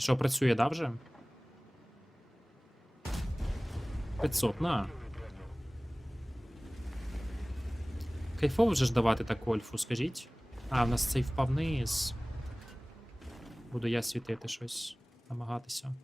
Що працює, да, вже? 500, на. Кайфово вже ж давати таку ольфу, скажіть. А, в нас цей впав вниз. Буду я світити щось, намагатися.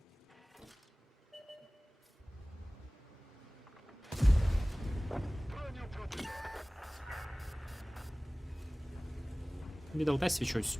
Від ЛТ свічусь.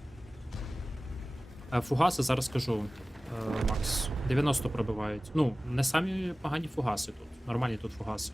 Е, Фугаси зараз скажу, е, Макс. 90 пробивають. Ну, не самі погані фугаси тут. Нормальні тут фугаси.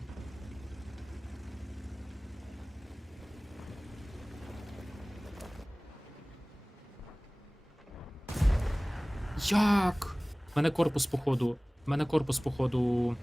Як? У мене корпус, походу. У мене корпус, походу,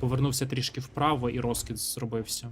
повернувся трішки вправо і розкид зробився.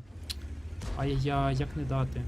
Ай-яй-яй, як не дати?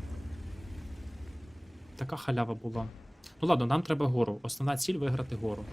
Така халява була. Ну ладно, нам треба гору. Основна ціль виграти гору.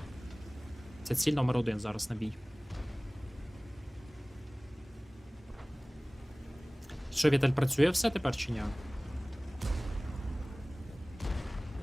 Це ціль номер один зараз на бій. Що, Віталь працює все тепер чи ні?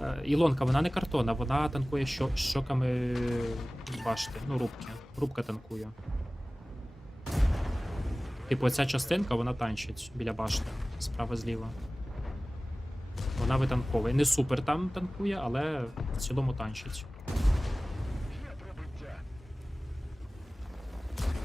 Е, Ілонка, вона не картона, вона танкує що, щоками башти. Ну, рубки. Рубка танкує. Типу, ця частинка, вона танчить біля башти. Справа зліва. Вона витанковує. Не супер там танкує, але в цілому танчить.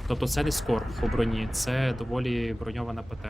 Тобто це не скор по броні, це доволі броньована ПТ.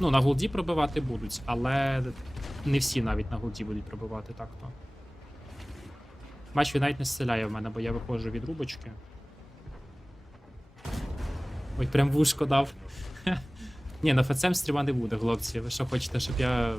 Ну, на голді пробивати будуть, але не всі навіть на голді будуть пробивати так-то. Бач, він навіть не стріляє в мене, бо я виходжу від рубочки. Ой, прям вушко дав. Ні, на ФЦМ стріма не буде, хлопці. Ви що хочете, щоб я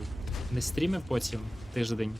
не стрімив потім тиждень?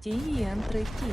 Тієн 3 ті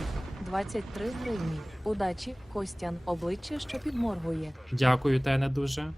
23 гривні. Удачі, Костян, обличчя, що підморгує. Дякую, Тене, дуже.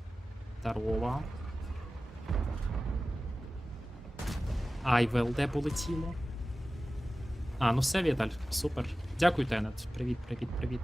Здорово. Ай, ВЛД полетіло. А, ну все, Віталь, супер. Дякую, Тенет. Привіт, привіт, привіт.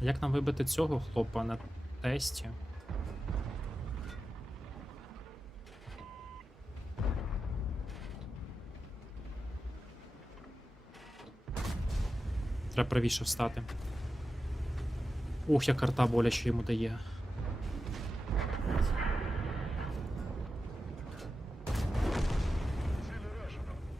Як нам вибити цього хлопа на тесті? Треба правіше встати. Ух, як карта боляче йому дає.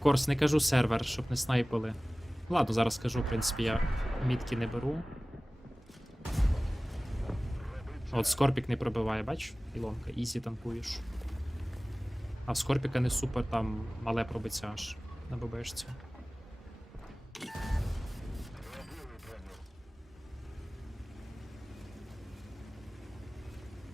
Корс, не кажу сервер, щоб не снайпили. Ладно, зараз скажу, в принципі, я мітки не беру. От Скорпік не пробиває, бач? Ілонка, ізі танкуєш. А в Скорпіка не супер там мале пробиття аж на ББшці.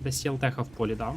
Десь є ЛТХ в полі, да?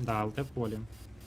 Да, ЛТ в полі.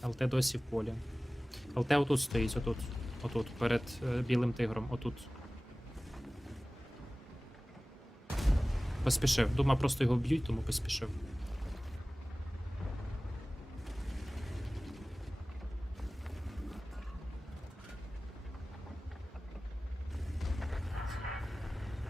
ЛТ досі в полі. ЛТ отут стоїть, отут. Отут, перед е, білим тигром, отут. Поспішив. Думав, просто його б'ють, тому поспішив.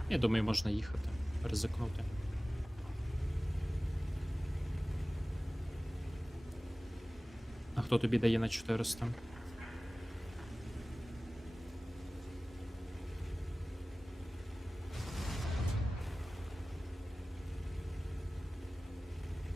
Я думаю, можна їхати, ризикнути. А хто тобі дає на 400?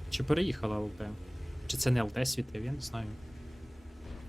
Чи переїхала ЛТ? Чи це не ЛТ світив, я не знаю.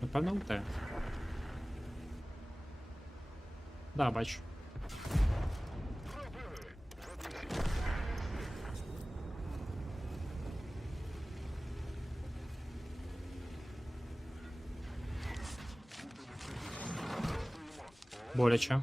Напевно, ЛТ. Да, бачу. Боляче.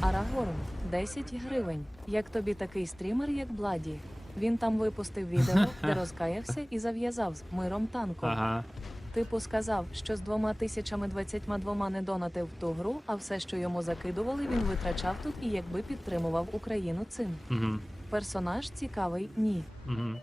Арагорн 10 гривень. Як тобі такий стрімер, як Бладі? Він там випустив відео, де розкаявся і зав'язав з миром танку. Ага. Типу сказав, що з двома тисячами двадцятьма двома не донатив ту гру, а все, що йому закидували, він витрачав тут і якби підтримував Україну цим. Угу. Персонаж цікавий, ні. Угу.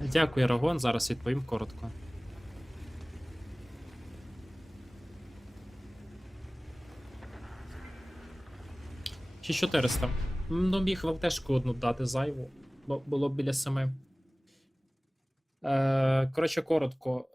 Дякую, Рагон. Зараз відповім коротко. Чи 400. Ну, міг вам теж одну дати зайву, було біля семи. Е, коротше, коротко.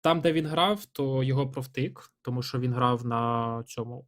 Там, де він грав, то його провтик, тому що він грав на цьому.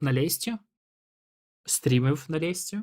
На лесті. Стрімив на лесті.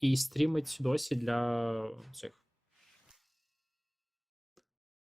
І стрімить досі для цих.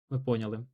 Ви поняли.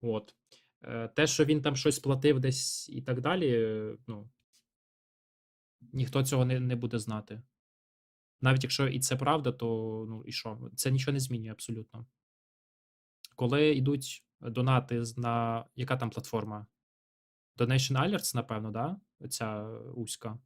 От. Е, Те, що він там щось платив десь і так далі, е, ну. Ніхто цього не, не буде знати. Навіть якщо і це правда, то ну і що? Це нічого не змінює абсолютно. Коли йдуть донати на. Яка там платформа? Donation Alerts, напевно, да? Ця узька.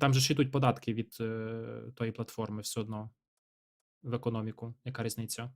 Там же ж йдуть податки від е, тої платформи все одно в економіку. Яка різниця?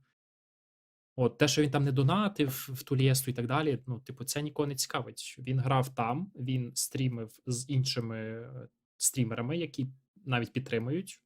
От, те, що він там не донатив в ту і так далі, ну, типу, це нікого не цікавить. Він грав там, він стрімив з іншими е, стрімерами, які навіть підтримують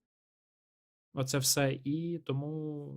оце все. І тому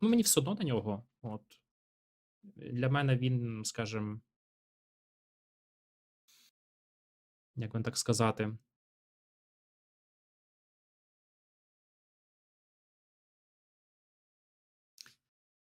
ну, мені все одно на нього. От. Для мене він, скажімо, як він так сказати.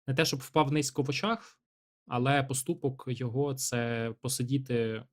Не те, щоб впав низько в очах, але поступок його це посидіти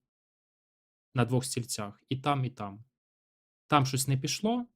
на двох стільцях і там, і там. Там щось не пішло,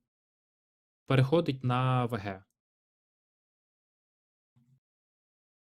переходить на ВГ.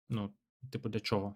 Ну, типу, для чого?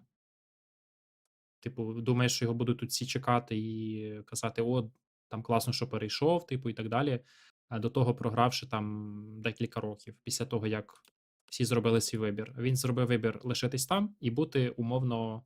Типу, думаєш, що його будуть тут всі чекати і казати: о, там класно, що перейшов, типу, і так далі. До того програвши там декілька років після того, як всі зробили свій вибір. Він зробив вибір лишитись там і бути умовно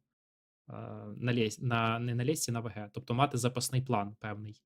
е, на лєс, на, не на лєсті, на ВГ, тобто мати запасний план певний.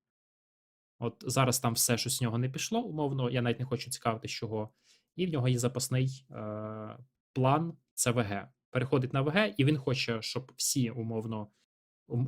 От зараз там все щось з нього не пішло, умовно, я навіть не хочу цікавитись, чого. І в нього є запасний е, план це ВГ. Переходить на ВГ, і він хоче, щоб всі умовно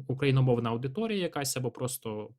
україномовна аудиторія якась або просто,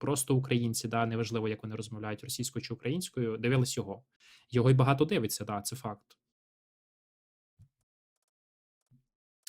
просто українці, да, неважливо, як вони розмовляють російською чи українською, дивились його. Його й багато дивиться, да, це факт.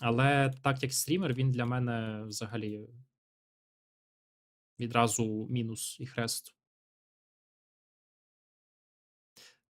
Але так як стрімер, він для мене взагалі відразу мінус і хрест.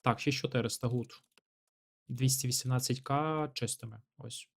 Так, ще 400 гуд. 218к чистими. Ось.